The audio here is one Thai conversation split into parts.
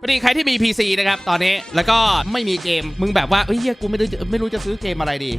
พอดีใครที่มี PC นะครับตอนนี้แล้วก็ไม่มีเกมมึงแบบว่าเฮ้ยเหี้ยกูไม่รู้จะไม่รู้จะซื้อเกมอะไรดี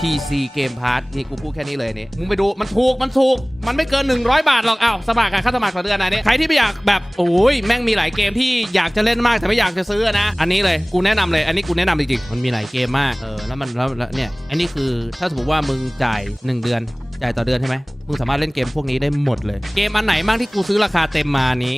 PC เกมพาร์ทนี่กูพูดแค่นี้เลยนี่มึงไปดูมันถูกมันถูก มันไม่เกิน 100 บาทหรอกอ้าวสมัครกันค่าสมัครต่อเดือนนะเนี่ยใครที่ไม่อยากแบบโอ้ยแม่งมีหลายเกมที่อยากจะเล่นมากแต่ไม่อยากจะซื้อนะอันนี้เลยกูแนะนำเลย อันนี้กูแนะนำจริงๆมันมีหลายเกมมากเออแล้วมันแล้วแล้วเนี่ยอันนี้คือถ้าสมมติว่ามึงจ่าย 1 เดือนจ่ายต่อเดือนใช่ไหมมึงสามารถเล่นเกมพวกนี้ได้หมดเลย เกมอันไหนบ้างที่กูซื้อราคาเต็มมานี้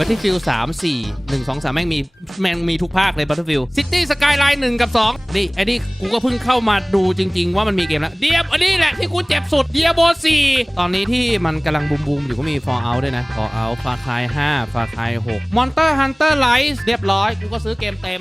Battlefield 3 4 1 2 3 แม่งมีแม่งมีทุกภาคเลย Battlefield City Skyline 1 กับ 2 นี่ไอ้นี่กูก็เพิ่งเข้ามาดูจริง ๆ ว่ามันมีเกมแล้วเดียบอันนี้แหละที่กูเจ็บสุดเดียโบ4ตอนนี้ที่มันกำลังบูมๆอยู่ก็มี Fallout ด้วยนะ Fallout Far Cry 5 Far Cry 6 Monster Hunter Rise เรียบร้อย กูก็ซื้อเกมเต็ม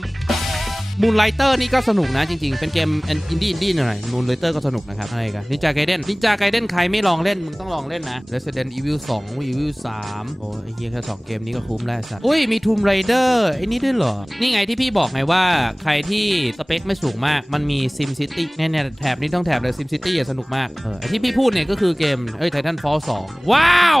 มูนไลเตอร์นี่ก็สนุกนะจริงๆ เป็นเกมอินดี้อินดี้หน่อยมูนไลเตอร์ก็สนุกนะครับอะไรกันนินจาไกเดนนินจาไกเดนใครไม่ลองเล่นมึงต้องลองเล่นนะ Resident Evil 2 Evil 3 โอ้ยไอ้เฮียแค่2เกมนี้ก็คุ้มแล้วไอ้สัตว์อุ้ยมี Tomb Raider ไอ้นี่ด้วยเหรอ นี่ไงที่พี่บอกไงว่าใครที่สเปคไม่สูงมากมันมี Sim City แน่ๆแถบนี้ต้องแถบเลย Sim City อะสนุกมากเออไอที่พี่พูดเนี่ยก็คือเกมเอ้ย Titanfall 2ว้าว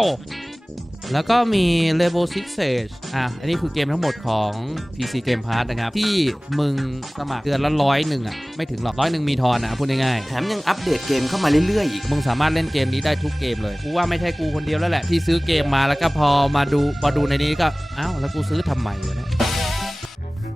แล้วก็มี Level 6 Siege อะ อันนี้คือเกมทั้งหมดของ PC Game Pass นะครับ ที่มึงสมัครเดือนละร้อยหนึ่งอะ ไม่ถึงหรอกร้อยหนึ่งมีทอนอะ พูดง่ายแถมยังอัปเดตเกมเข้ามาเรื่อยๆอีกๆมึงสามารถเล่นเกมนี้ได้ทุกเกมเลย กูว่าไม่ใช่กูคนเดียวแล้วแหละที่ซื้อเกมมาแล้วก็พอมาดูมาดูในนี้ก็อ้าวแล้วกูซื้อทำไมวะเนี่ย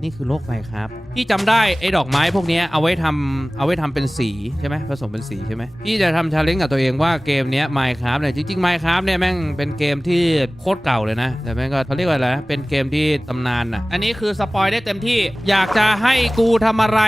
นี่คือโลกไฟครับ พี่จำได้ไอ้ดอกไม้พวกเนี้ยเอาไว้ทำเอาไว้ทำเป็นสีใช่ไหมผสมเป็นสีใช่ไหมพี่จะทำชาเลนจ์กับตัวเองว่าเกมเนี้ย Minecraft เนี่ยจริงๆ Minecraft เนี่ยแม่งเป็นเกมที่โคตรเก่าเลยนะ แต่แม่งก็เขาเรียกว่าอะไรนะเป็นเกมที่ตำนานอะอันนี้คือสปอยได้เต็มที่อยากจะให้กูทำอะไร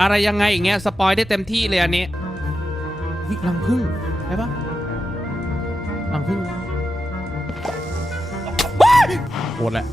อะไรยังไงอย่างเงี้ยสปอยได้เต็มที่เลยอันนี้วิลังพึ่งใช่ปะลังพึ่งโกรธแหละ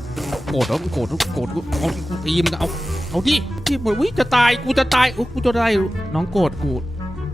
โกรธแล้วกูโกรธกูโกรธเอากูตีมงเอาเอาดิที่หมือนวิจะตายกูจะตายอุ๊ยกูจะตายน้องโกรธกู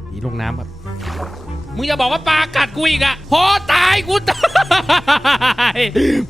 หนีลงน้ำแบบมึงอย่าบอกว่าปลากัดกูอีกอะพอตายกูตาย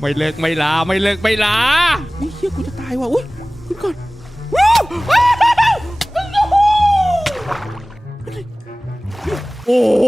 ไม่เลิกไม่ลาไม่เลิกไม่ลาเฮ้ยเฮียกูจะตายว่ะอุ้ยขึ้นก่อนวู้ว้าวโอ้โห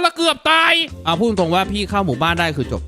แล้วเกือบตายอะพูดตรงว่าพี่เข้าหมู่บ้านได้คือจบ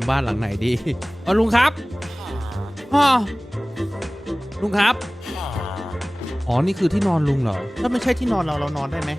มบ้านหลังไหนดีอ๋อลุงครับอ๋อลุงครับ อ๋อ นี่คือที่นอนลุงเหรอ ถ้าไม่ใช่ที่นอนเราเรานอนได้ไหม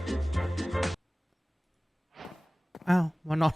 อ้าวมานอน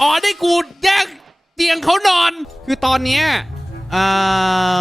อ๋อ ได้กูแยกเตียงเขานอน คือตอนเนี้ยเอ่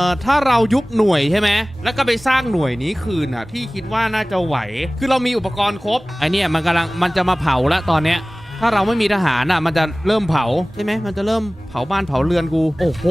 อถ้าเรายุบหน่วยใช่ไหม แล้วก็ไปสร้างหน่วยนี้คืนอะ พี่คิดว่าน่าจะไหว คือเรามีอุปกรณ์ครบไอเนี่ยมันกำลังมันจะมาเผาแล้วตอนเนี้ย ถ้าเราไม่มีทหารอะ มันจะเริ่มเผาใช่ไหมมันจะเริ่มเผาบ้านเผาเรือนกู โอ้โห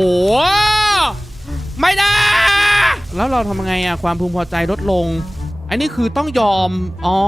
ไม่ได้ แล้วเราทำยังไงอะความพึงพอใจลดลง อันนี้คือต้องยอม อ๋อ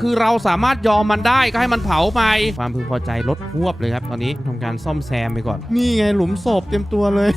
คือเราสามารถยอมมันได้ก็ให้มันเผาไป ความพึงพอใจลดพวบเลยครับ ตอนนี้ทำการซ่อมแซมไปก่อน นี่ไงหลุมศพเต็มตัวเลย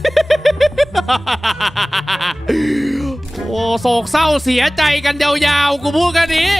โอ้โศกเศร้าเสียใจกันยาวๆ กูพูดกันนี้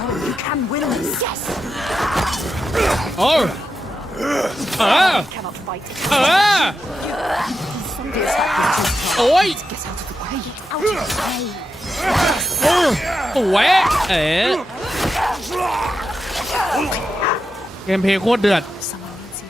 Go, you can win this. Yes, โอ้เออ cannot fight. เออ Some days like this, โอ้ย get out of the way. Out of the way. สวยเอ๋เกมเพลย์โคตรเดือด Someone needs you.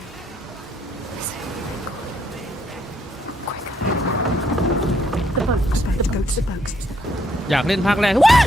Listen. Quicker. The boats, the boats, the boats. อยากเล่นภาคแรกว้าย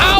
เอา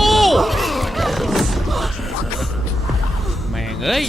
แม่งเอ้ย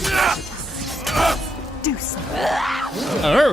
เออ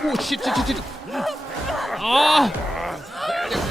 โอ้ชิดชิดชิดอ๋อ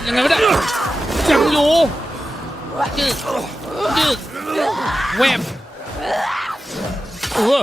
ยังไงวะเนี่ยยังอยู่ยืดยืดแวบเออ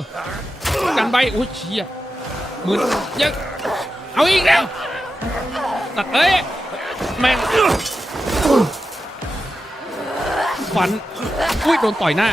กันไปโอ้ยเชี่ยหมือนยังเอาอีกแล้วตัดเอ้ยแม่ง ฟันอุ้ยโดนต่อยหน้า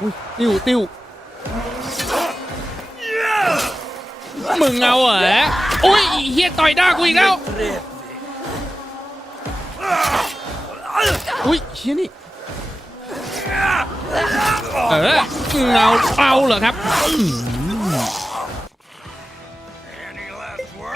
อุ้ยติ้วติ้วมึงเอาเหรออุ้ยเฮียต่อยหน้ากูอีกแล้วอุ้ยเฮียนี่เออเงาเอาเหรอครับอ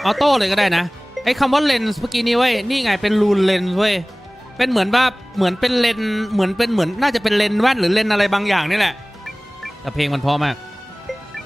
ออโต้เลยก็ได้นะไอ้คำว่าเลนส์เมื่อกี้นี้เว้ยนี่ไงเป็นรูนเลนส์เว้ย เเป็นเหมือนว่าเหมือนเป็นเลนส์เหมือนเป็นเหมือนน่าจะเป็นเลนส์แว่นหรือเลนส์อะไรบางอย่างนี่แหละ แต่เพลงมันเพราะมาก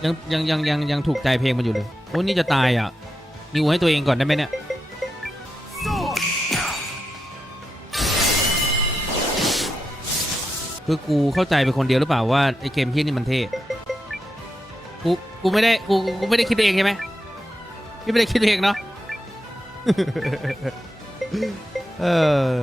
ยังยังยังยังยังถูกใจเพลงมันอยู่เลยโอ้นี่จะตายอะนิวให้ตัวเองก่อนได้ไหมเนี่ยคือกูเข้าใจเป็นคนเดียวหรือเปล่าว่าไอเกมที่นี่มันเท่กูกูไม่ได้กูกูไม่ได้คิดเองใช่ไหมพี่ไม่ได้คิดเองเนาะเออ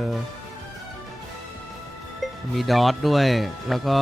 มีดอทด้วย แล้วก็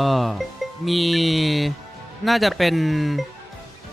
มีน่าจะเป็น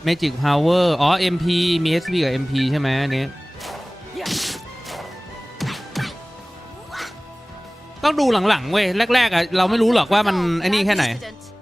Magic Power อ๋อ MP มี SP กับ MP ใช่ไหมอันนี้ ต้องดูหลังๆเว้ย แรกๆอะเราไม่รู้หรอกว่ามันไอ้นี่แค่ไหน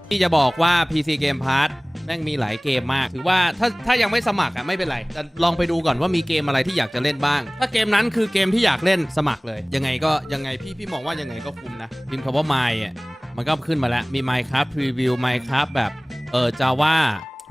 ที่จะบอกว่า PC Game Pass แม่งมีหลายเกมมาก ถือว่าถ้าถ้ายังไม่สมัครอะไม่เป็นไรแต่ลองไปดูก่อนว่ามีเกมอะไรที่อยากจะเล่นบ้าง ถ้าเกมนั้นคือเกมที่อยากเล่นสมัครเลย ยังไงก็ยังไงพี่พี่มองว่ายังไงก็คุ้มนะพิมพ์คำว่า My อะมันก็ขึ้นมาแล้วมี Minecraft Preview Minecraft แบบเออ Java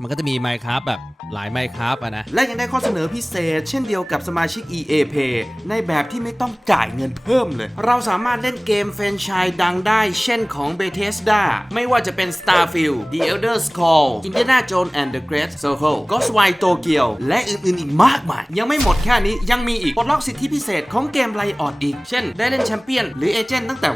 มันก็จะมี Minecraft แบบหลาย Minecraft อะนะ และยังได้ข้อเสนอพิเศษ เช่นเดียวกับสมาชิก EA Pay ในแบบที่ไม่ต้องจ่ายเงินเพิ่มเลย เราสามารถเล่นเกมแฟรนไชส์ดังได้ เช่นของ Bethesda ไม่ว่าจะเป็น Starfield The Elder Scrolls Indiana Jones and the Great Circle Ghostwire Tokyo และอื่นๆอีกมากมาย ยังไม่หมดแค่นี้ยังมีอีกปลดล็อกสิทธิพิเศษของเกมไลออดอีก เช่น ได้เล่นแชมเปี้ยนหรือเอเจนต์ตั้งแต่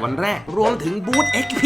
วันแรก รวมถึงบูต XP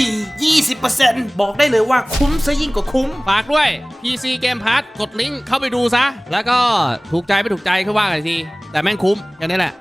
20%บอกได้เลยว่าคุ้มซะยิ่งกว่าคุ้มฝากด้วย PC ซีเกมพาร์ตกดลิงก์เข้าไปดูซะ แล้วก็ถูกใจไม่ถูกใจก็ว่ากันอีกที แต่แม่งคุ้มอย่างนี้แหละ